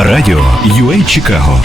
Радіо UA Чикаго.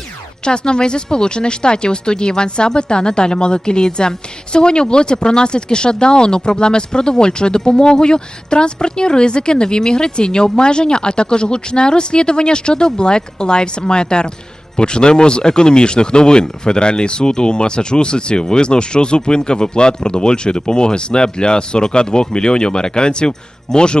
Час новин зі сполучених штатів у студії Іван Саби та Наталя Маликелідзе. Сьогодні у блоці про наслідки шатдауну, проблеми з продовольчою допомогою, транспортні ризики, нові міграційні обмеження, а також гучне розслідування щодо Black Lives Matter. Почнемо з економічних новин. Федеральний суд у Масачусетсі визнав, що зупинка виплат продовольчої допомоги СНЕП для 42 мільйонів американців може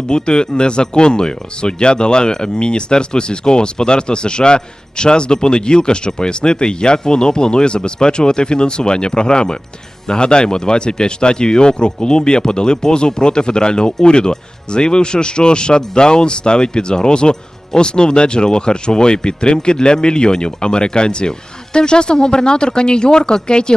бути незаконною. Суддя дала Міністерству сільського господарства США час до понеділка, щоб пояснити, як воно планує забезпечувати фінансування програми. Нагадаємо, 25 штатів і округ Колумбія подали позов проти федерального уряду, заявивши, що шатдаун ставить під загрозу основне джерело харчової підтримки для мільйонів американців. Тим часом губернаторка Нью-Йорка Кеті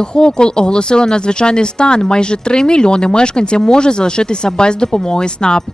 Хокул оголосила надзвичайний стан. Майже 3 мільйони мешканців може залишитися без допомоги СНАП.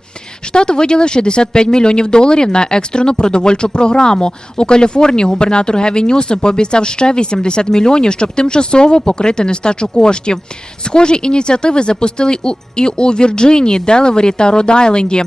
Штат виділив 65 мільйонів доларів на екстрену продовольчу програму. У Каліфорнії губернатор Геві Ньюсом пообіцяв ще 80 мільйонів, щоб тимчасово покрити нестачу коштів. Схожі ініціативи запустили у і у Вірджинії, Делавері та Род-Айленді.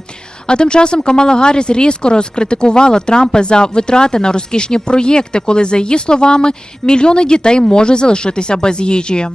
А тим часом Камала Гарріс різко розкритикувала Трампа за витрати на розкішні проєкти, коли, за її словами, мільйони дітей можуть залишитися без їжі.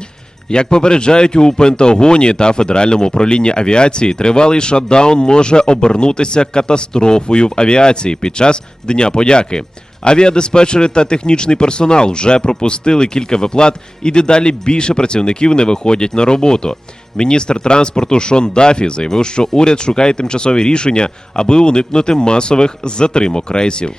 Як попереджають у Пентагоні та Федеральному управлінні авіації, тривалий шатдаун може обернутися катастрофою в авіації під час Дня подяки. Авіадиспетчери та технічний персонал вже пропустили кілька виплат, і дедалі більше працівників не виходять на роботу. Міністр транспорту Шон Дафі заявив, що уряд шукає тимчасові рішення, аби уникнути масових затримок рейсів.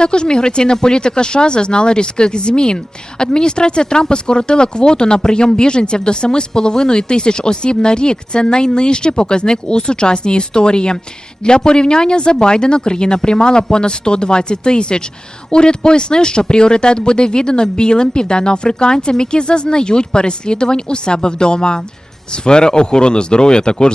Також міграційна політика США зазнала різких змін. Адміністрація Трампа скоротила квоту на прийом біженців до 7,5 тисяч осіб на рік. Це найнижчий показник у сучасній історії. Для порівняння за Байдена країна приймала понад 120 тисяч. Уряд пояснив, що пріоритет буде віддано білим південноафриканцям, які зазнають переслідувань у себе вдома. Сфера охорони здоров'я також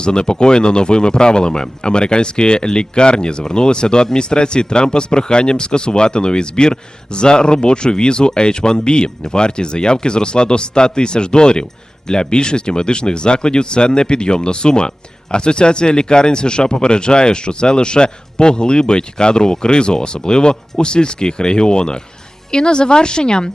занепокоєна новими правилами. Американські лікарні звернулися до адміністрації Трампа з проханням скасувати новий збір за робочу візу H-1B. Вартість заявки зросла до 100 тисяч доларів. Для більшості медичних закладів це непідйомна сума. Асоціація лікарень США попереджає, що це лише поглибить кадрову кризу, особливо у сільських регіонах. І на завершення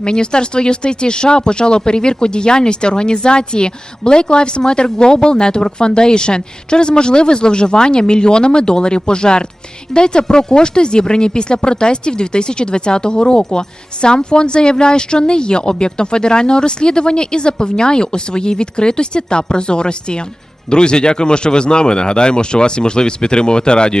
Міністерство юстиції США почало перевірку діяльності організації Black Lives Matter Global Network Foundation через можливе зловживання мільйонами доларів пожертв. Йдеться про кошти, зібрані після протестів 2020 року. Сам фонд заявляє, що не є об'єктом федерального розслідування і запевняє у своїй відкритості та прозорості. Друзі, дякуємо, що ви з нами. Нагадаємо, що у вас є можливість підтримувати радіо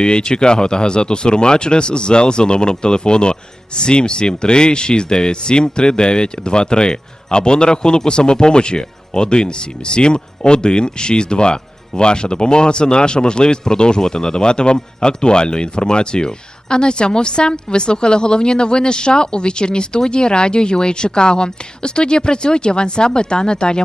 «Ей Чикаго та газету Сурма через ЗЕЛ за номером телефону 773-697-3923 або на рахунок у самопомочі 177-162. Ваша допомога це наша можливість продовжувати надавати вам актуальну інформацію. А на цьому все. Ви слухали головні новини США у вечірній студії радіо UA Чикаго. У студії працюють Іван Саби та Наталія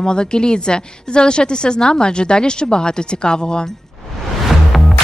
Молекелідзе. Залишайтеся з нами, адже далі ще багато цікавого.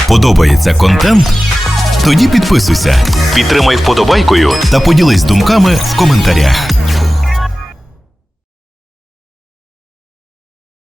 Подобається контент? Тоді підписуйся, підтримай вподобайкою та поділись думками в коментарях.